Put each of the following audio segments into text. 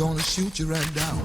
gonna shoot you right down.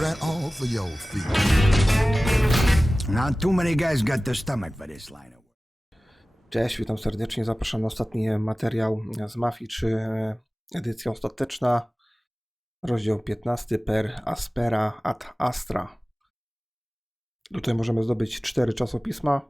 Right off of your feet. Not too many guys got the stomach for this line of work. Cześć, witam serdecznie. Zapraszam na ostatni materiał z Mafii 3, edycja ostateczna, rozdział 15 per Aspera ad Astra. Tutaj możemy zdobyć cztery czasopisma.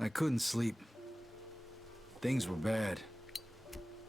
I couldn't sleep. Things were bad,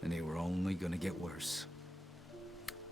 and they were only gonna get worse.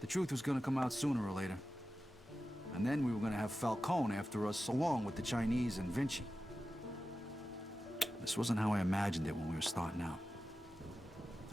The truth was gonna come out sooner or later. And then we were gonna have Falcone after us, along with the Chinese and Vinci. This wasn't how I imagined it when we were starting out.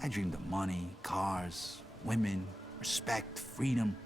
I dreamed of money, cars, women, respect, freedom.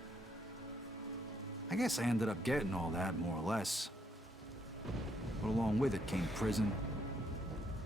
I guess I ended up getting all that, more or less. But along with it came prison,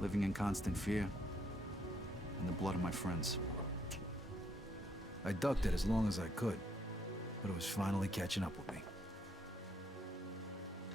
living in constant fear, and the blood of my friends. I ducked it as long as I could, but it was finally catching up with me.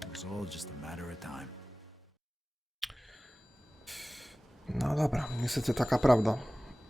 It was all just a matter of time. No dobra, niestety taka prawda.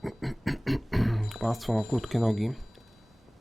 Kłamstwo ma krótkie nogi.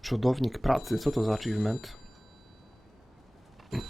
Przodownik pracy, co to za achievement?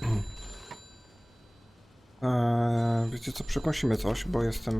Eee, wiecie co, przekąsimy coś, bo jestem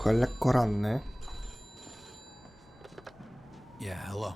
trochę lekko ranny. Yeah, hello.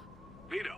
Vito.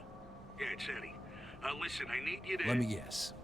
Yeah, it's Eddie. Uh, listen, I need you to. Let me guess.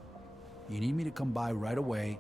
You need me to come by right away,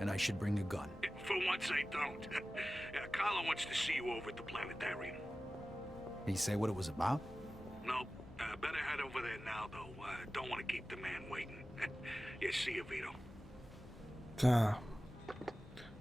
and I should bring a gun. For once, I don't. yeah, Carlo wants to see you over at the planetarium. Can you say what it was about? No, uh, better head over there now, though. Uh, don't want to keep the man waiting. yeah, see you, Vito. Ta.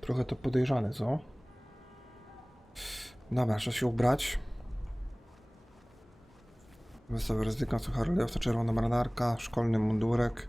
Trochę to podejrzane, co? Dobra, trzeba się ubrać. Wystawa ryzyka, sucha reliefta, czerwona marynarka, szkolny mundurek.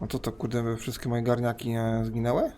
No to to kurde, wszystkie moje garniaki zginęły?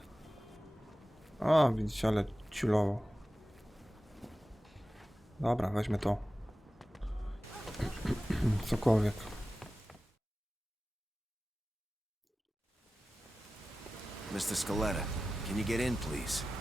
A, widzicie, ale ciulowo. Dobra, weźmy to. Cokolwiek. Mr. Scaletta, can you get in, please?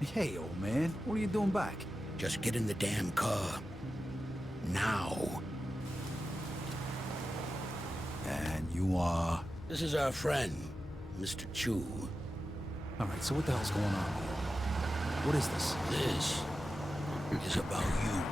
Hey, old man, what are you doing back? Just get in the damn car. Now. And you are. This is our friend, Mr. Chu. All right, so what the hell's going on here? What is this? This is about you.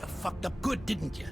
You fucked up good, didn't you?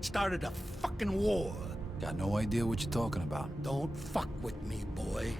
Started a fucking war. Got no idea what you're talking about. Don't fuck with me, boy.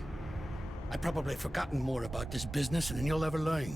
I've probably forgotten more about this business than you'll ever learn.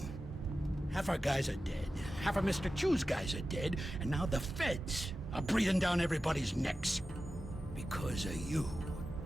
Half our guys are dead. Half of Mr. Chu's guys are dead. And now the feds are breathing down everybody's necks. Because of you.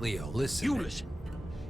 Leo, listen. You listen.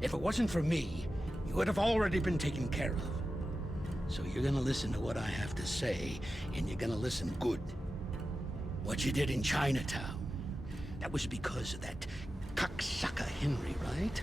If it wasn't for me, you would have already been taken care of. So you're gonna listen to what I have to say, and you're gonna listen good. What you did in Chinatown, that was because of that cocksucker Henry, right?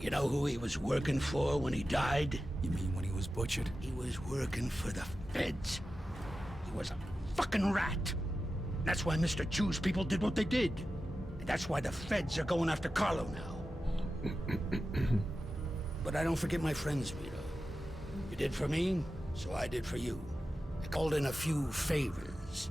You know who he was working for when he died? You mean when he was butchered? He was working for the feds. He was a fucking rat. That's why Mr. Chu's people did what they did. And that's why the feds are going after Carlo now. but I don't forget my friends, Vito. You did for me, so I did for you. I called in a few favors.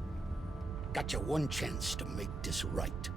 Got you one chance to make this right.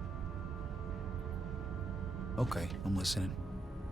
Okay, I'm listening.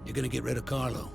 You're gonna get rid of Carlo.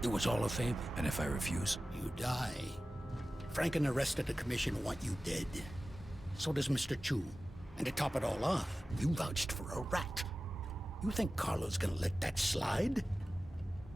Do us all a favor. And if I refuse? You die. Frank and the rest of the commission want you dead. So does Mr. Chu. And to top it all off, you vouched for a rat. You think Carlo's gonna let that slide?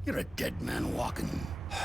You're a dead man walking.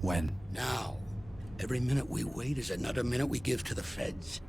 When? Now, every minute we wait is another minute we give to the feds.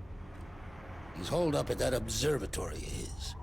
He's holed up at that observatory of his.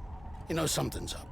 You know something's up.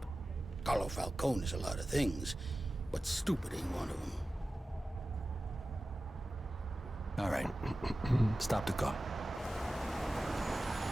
Carlo Falcone is a lot of things, but stupid ain't one of them. All right. Stop the car.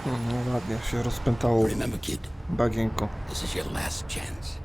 No ładnie się rozpętało Remember, kid, bagienko. this is your last chance.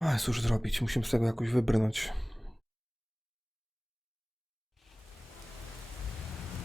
A cóż zrobić, musimy z tego jakoś wybrnąć.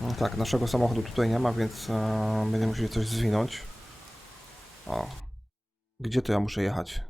No tak, naszego samochodu tutaj nie ma, więc e, będziemy musieli coś zwinąć. O. Gdzie to ja muszę jechać?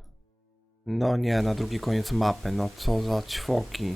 No nie, na drugi koniec mapy. No co za ćwoki.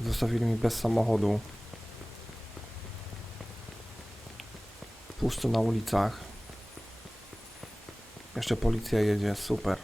Zostawili mi bez samochodu. Pusto na ulicach. Jeszcze policja jedzie, super.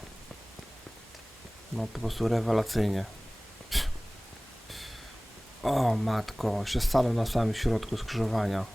No po prostu rewelacyjnie. O matko, jeszcze stanął na samym środku skrzyżowania.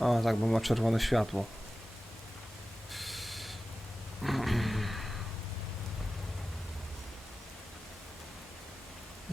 O tak, bo ma czerwone światło.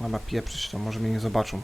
Mama pieprzyć to, może mnie nie zobaczą.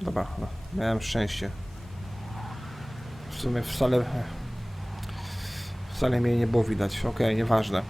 Dobra, no, miałem szczęście. W sumie wcale... Wcale mnie nie było widać. Okej, nieważne.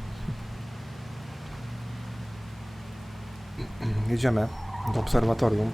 Jedziemy do obserwatorium.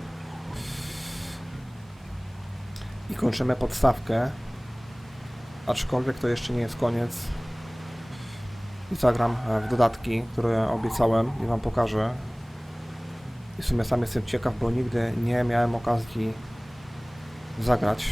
I kończymy podstawkę. Aczkolwiek to jeszcze nie jest koniec. I zagram e, w dodatki, które obiecałem i wam pokażę. I w sumie sam jestem ciekaw, bo nigdy nie miałem okazji zagrać.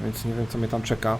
Więc nie wiem co mnie tam czeka.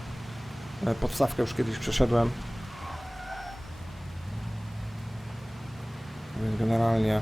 E, Podstawkę już kiedyś przeszedłem. Więc generalnie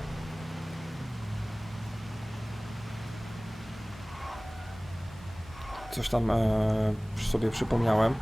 coś tam e, sobie przypomniałem.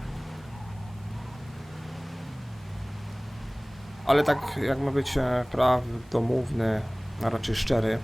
Ale tak jak ma być e, prawdomówny, a raczej szczery,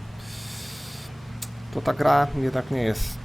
to ta gra jednak nie jest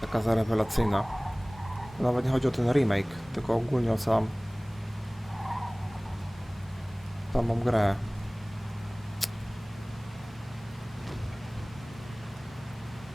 taka za rewelacyjna. Nawet nie chodzi o ten remake, tylko ogólnie o sam samą grę.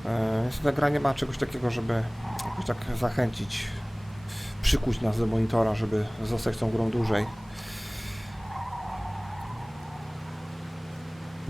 E, Więc ta gra nie ma czegoś takiego, żeby jakoś tak zachęcić, przykuć nas do monitora, żeby zostać tą grą dłużej.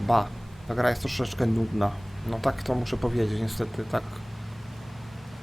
Ba, ta gra jest troszeczkę nudna. No tak to muszę powiedzieć, niestety tak.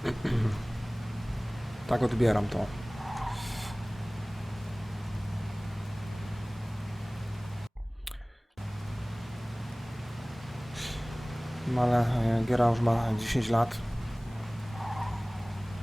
tak odbieram to. No ale e, giera już ma 10 lat.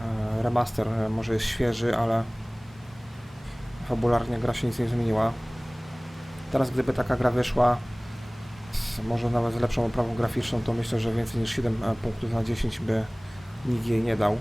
E, Remaster e, może jest świeży, ale fabularnie gra się nic nie zmieniła. Teraz gdyby taka gra wyszła, może nawet z lepszą oprawą graficzną, to myślę, że więcej niż 7 e, punktów na 10 by nikt jej nie dał.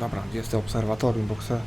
Dobra, gdzie jest to obserwatorium, bo chcę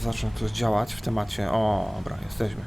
zacząć coś działać w temacie. O, dobra, jesteśmy.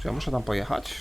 Czy ja muszę tam pojechać?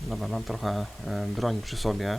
Dobra, mam trochę e, broni przy sobie.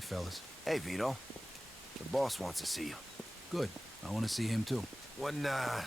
Hey, fellas. Hey, Vito. The boss wants to see you. Good. I want to see him too. One, uh,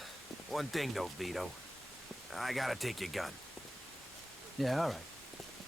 one thing though, Vito. I gotta take your gun. Yeah, all right.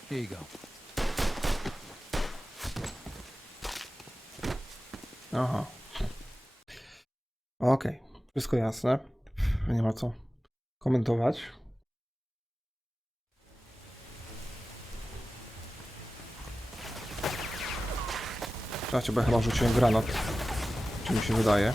Here you go. Aha. Okej, wszystko jasne. Nie ma co komentować. Czekajcie, bo ja chyba rzuciłem granat. Czy mi się wydaje.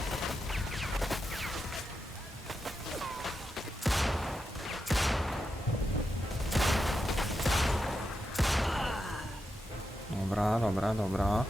Dobra, dobra, dobra.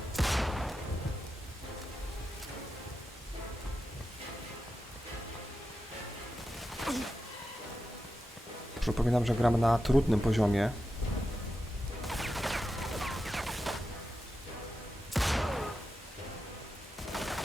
Przypominam, że gramy na trudnym poziomie.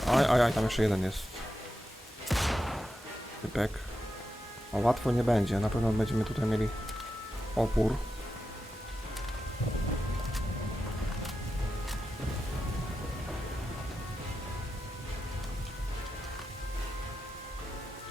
Aj, aj, aj, tam jeszcze jeden jest. Typek. O, łatwo nie będzie. Na pewno będziemy tutaj mieli opór.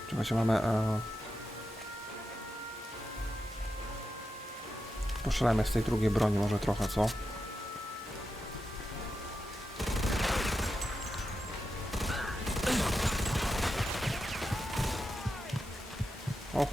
Słuchajcie, mamy... E... Poszalemy z tej drugiej broni może trochę, co?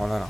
Cholera.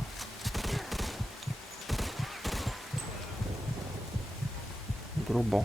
Grubo.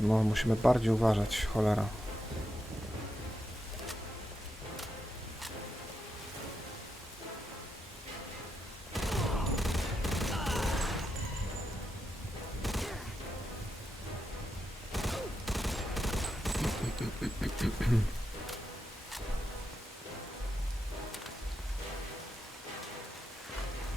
No, musimy bardziej uważać, cholera.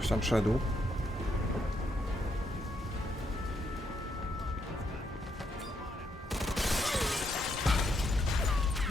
Ktoś tam szedł.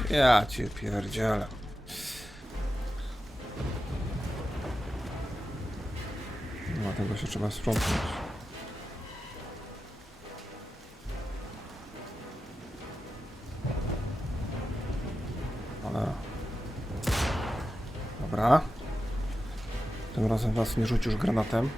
Ja cię pierdzielę. Dlatego się trzeba sprzątnąć. Razem was nie rzucił już granatem.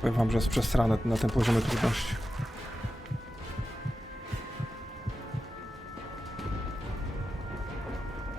Powiem wam, że jest przesrane na tym poziomie trudności.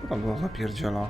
Tam to zapierdziela?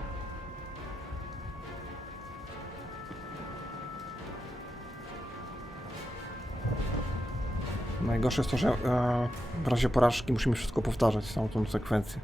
Najgorsze jest to, że e, w razie porażki musimy wszystko powtarzać, całą tą sekwencję.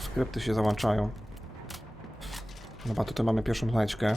Skrypty się załączają. Dobra, tutaj mamy pierwszą znajdźkę.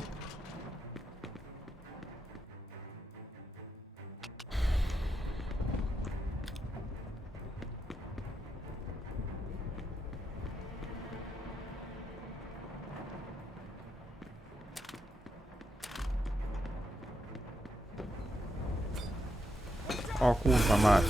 O kurwa mać.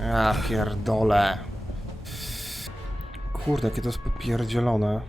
Ja pierdolę. Kurde, jakie to jest popierdzielone.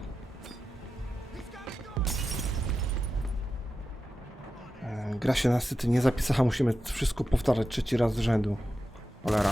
E, Gra się niestety nie zapisała, musimy wszystko powtarzać trzeci raz z rzędu. Cholera.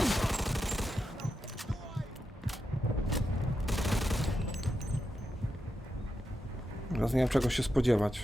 Teraz nie wiem czego się spodziewać.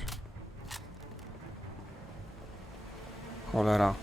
Cholera.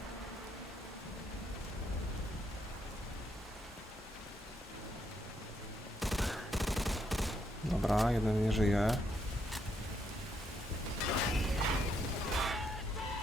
Dobra, jeden nie żyje.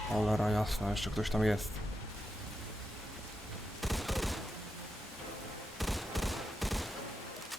Cholera jasna, jeszcze ktoś tam jest.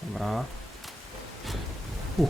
Dobra. Uh.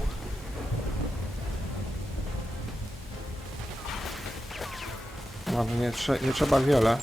Może nie, nie trzeba wiele.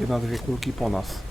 Jedna, dwie kulki po nas.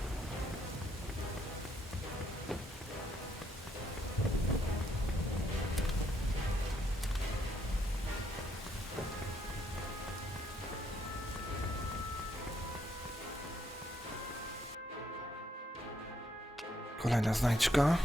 Znajdźka.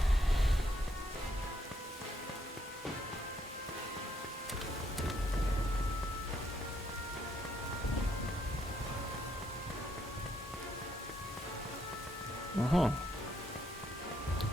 Aha.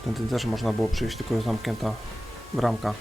Tędy też można było przyjść, tylko jest zamknięta bramka.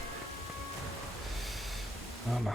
Dobra.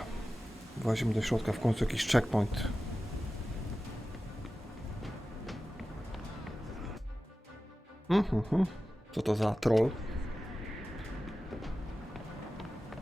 Włazimy do środka, w końcu jakiś checkpoint. Mhm. Co to za troll?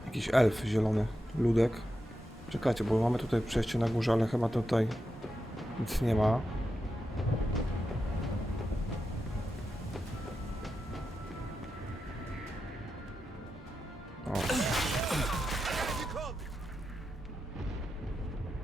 Jakiś elf zielony, ludek. Czekajcie, bo mamy tutaj przejście na górze, ale chyba tutaj Nic nie ma.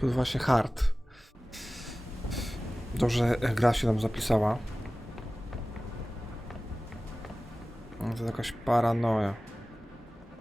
To jest właśnie hard. Dobrze, gra się nam zapisała. No, To jest jakaś paranoja.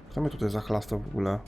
Kto mnie tutaj zachlastał w ogóle?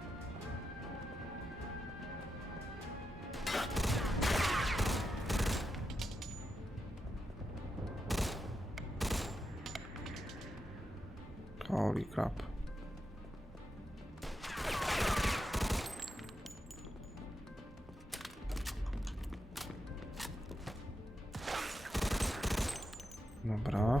Dobra.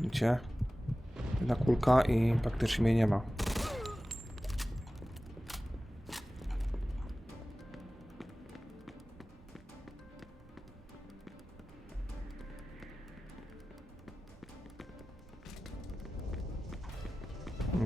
Widzicie? Jedna kulka i praktycznie mnie nie ma.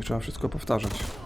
Trzeba wszystko powtarzać.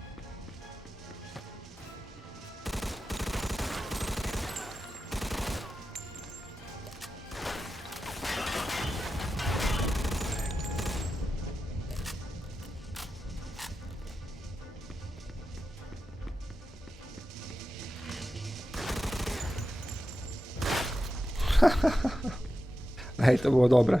Ej, to było dobre.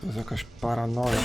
To jest jakaś paranoja.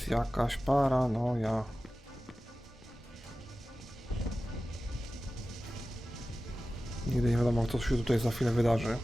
Jest jakaś paranoja. Nigdy nie wiadomo, co się tutaj za chwilę wydarzy.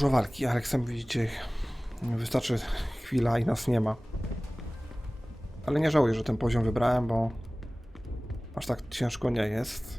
Dużo walki, ale jak sami widzicie, wystarczy chwila i nas nie ma. Ale nie żałuję, że ten poziom wybrałem, bo aż tak ciężko nie jest.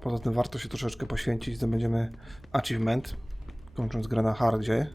Poza tym warto się troszeczkę poświęcić, zdobędziemy achievement, kończąc grę na hardzie.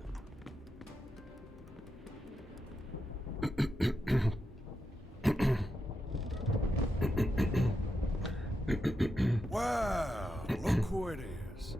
Look who it is.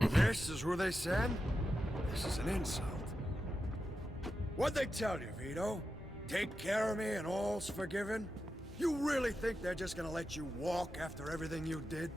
This is who they send? This is an insult. What'd they tell you, Vito? Take care of me and all's forgiven? You really think they're just gonna let you walk after everything you did?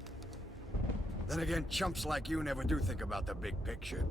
Then again, chumps like you never do think about the big picture.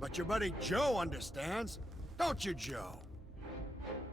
But your buddy Joe understands. Don't you, Joe?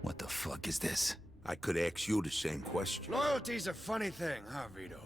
What the fuck is this? I could ask you the same question. Loyalty's a funny thing, huh, Vito?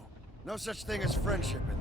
No such thing as friendship in this business.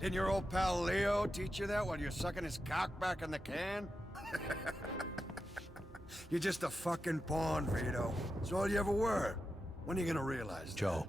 Didn't your old pal Leo teach you that while you're sucking his cock back in the can? you're just a fucking pawn, Vito. That's all you ever were. When are you gonna realize that? Joe,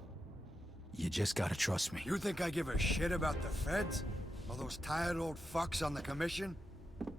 you just gotta trust me. You think I give a shit about the feds? All those tired old fucks on the commission?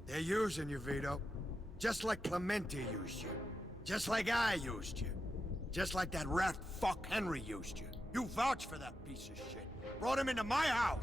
They're using you, Vito. Just like Clemente used you. Just like I used you. Just like that rat fuck Henry used you. You vouched for that piece of shit. Brought him into my house.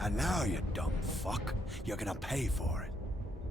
And now, you dumb fuck, you're gonna pay for it.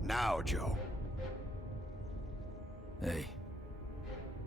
Now, Joe. Hey,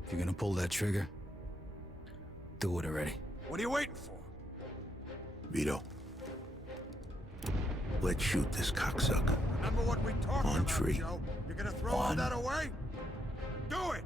if you're gonna pull that trigger, do it already. What are you waiting for? Vito. Let's shoot this cocksucker. Remember what we talked On about, tree. Joe? You're gonna throw all One. that away? Do it!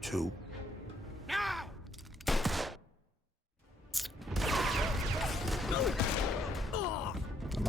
Two. Now!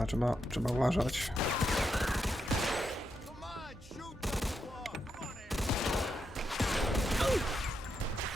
A, trzeba, trzeba uważać.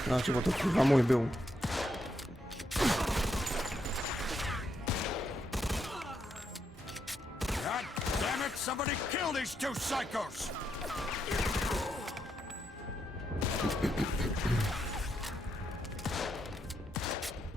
Znaczy, bo to chyba mój był.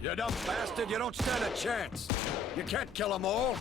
You bastard! You don't stand a chance. You can't kill them all.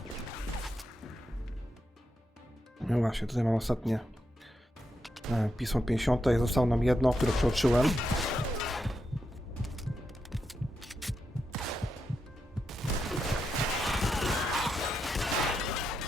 No właśnie, tutaj mam ostatnie e, pismo 50. i Zostało nam jedno, które przeoczyłem.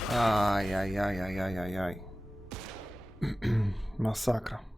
Ajajajajajajaj. Masakra.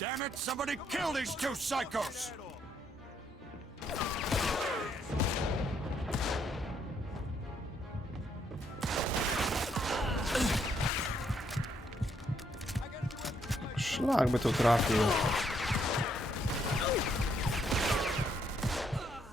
Damn it! Somebody kill these two psychos! Szlak by to trafił.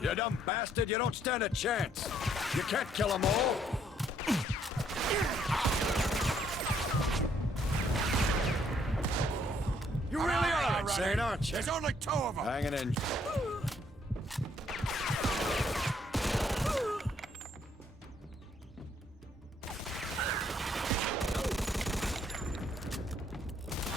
You dumb bastard! You don't stand a chance. You can't kill them all. Aren't you? There's only two of them. Hanging in.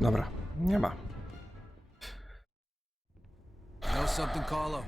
Dobra, nie ma. Something, Carlo?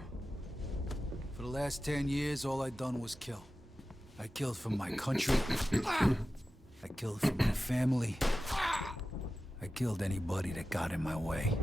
For the last ten years, all I done was kill. I killed for my country. I killed for my family. I killed anybody that got in my way.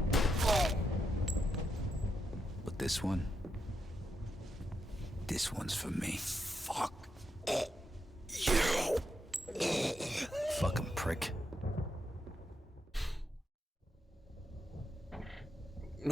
But this one, this one's for me.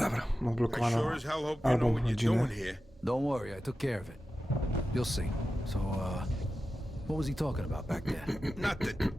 Dobra, I odblokowano sure as hell hope you know album rodziny. Don't worry, I took care of it. You'll see. So, uh, what was he talking about back there? Nothing.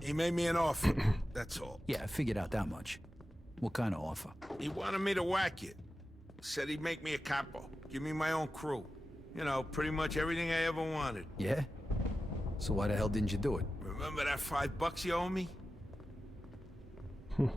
He made me an offer. That's all. yeah, I figured out that much. What kind of offer? He wanted me to whack it. Said he'd make me a capo. Give me my own crew. You know, pretty much everything I ever wanted. Yeah? So why the hell didn't you do it? Remember that five bucks you owe me?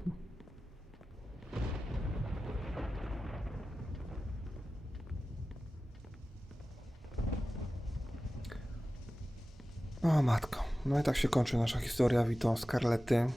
O matko. No i tak się kończy nasza historia Vito Scarlety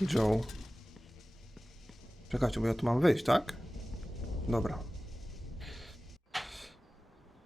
i Joe. Czekajcie, bo ja tu mam wyjść, tak? Dobra.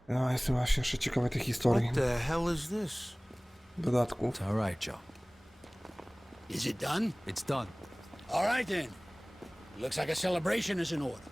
Ja jestem właśnie jeszcze ciekawy tej historii. What the hell is this? Dodatków. It's all right, Joe. Is it done? It's done. All right then. Looks like a celebration is in order.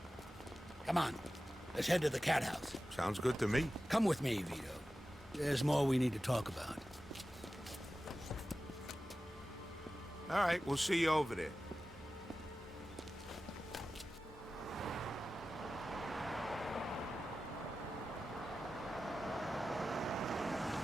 Come on, let's head to the cat house. Sounds good to me. Come with me, Vito. There's more we need to talk about. All right, we'll see you over there.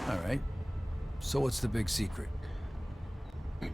All right. So what's the big secret? hey,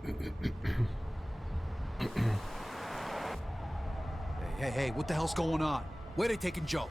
hey, hey, what the hell's going on? Where they taking Joe?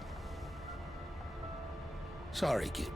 Sorry, kid.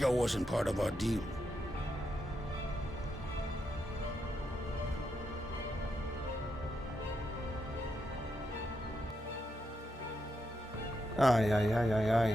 Joe wasn't part of our deal. Aj, aj, aj, aj, aj.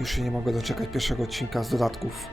Już się nie mogę doczekać pierwszego odcinka z dodatków.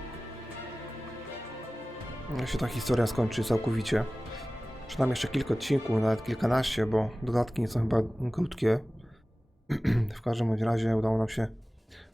Jak się ta historia skończy całkowicie. Przynajmniej jeszcze kilka odcinków, nawet kilkanaście, bo dodatki nie są chyba krótkie. w każdym razie udało nam się.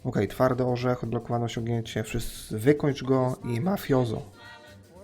Ok, twardy orzech, odblokowano osiągnięcie, wszyscy wykończ go i mafiozo.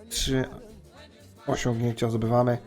Trzy osiągnięcia zdobywamy.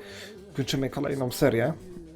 Kończymy kolejną serię.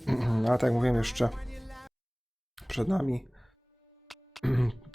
Ale tak jak mówiłem jeszcze przed nami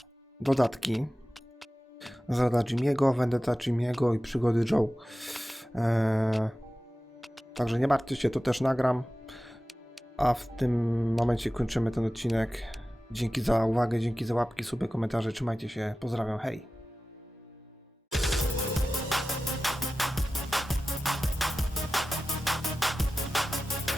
dodatki. Zada Jimmy'ego, Vendetta Jimmy'ego i przygody Joe. Eee, także nie martwcie się, to też nagram. A w tym momencie kończymy ten odcinek. Dzięki za uwagę, dzięki za łapki, suby, komentarze. Trzymajcie się, pozdrawiam, hej!